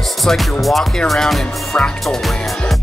It's like you're walking around in fractal land.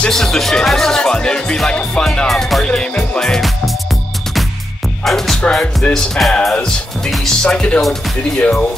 This is the shit. This is fun. It would be like a fun uh, party game to play. I would describe this as the psychedelic video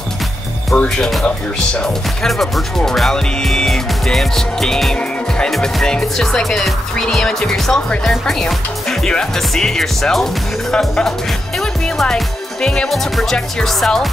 version of yourself. Kind of a virtual reality dance game kind of a thing. It's just like a 3D image of yourself right there in front of you. You have to see it yourself? It would be like being able to project yourself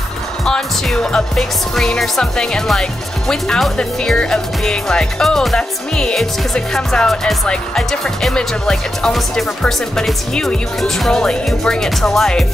onto a big screen or something and like without the fear of being like oh that's me it's because it comes out as like a different image of like it's almost a different person but it's you you control it you bring it to life.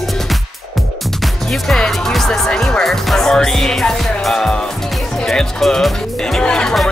You could use this anywhere. Party, um, dance club, anywhere,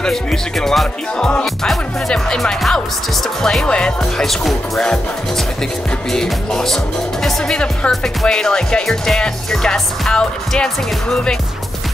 where there's music and a lot of people. I would put it in in my house just to play with High school grad nights. I think it could be awesome. this would be the perfect way to like get your dance your guests out and dancing and moving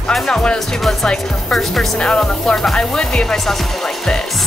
I'm not one of those people that's like the first person out on the floor, but I would be if I saw something like this.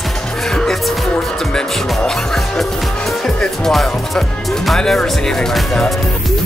It's fourth dimensional. it's wild. I never see anything like that.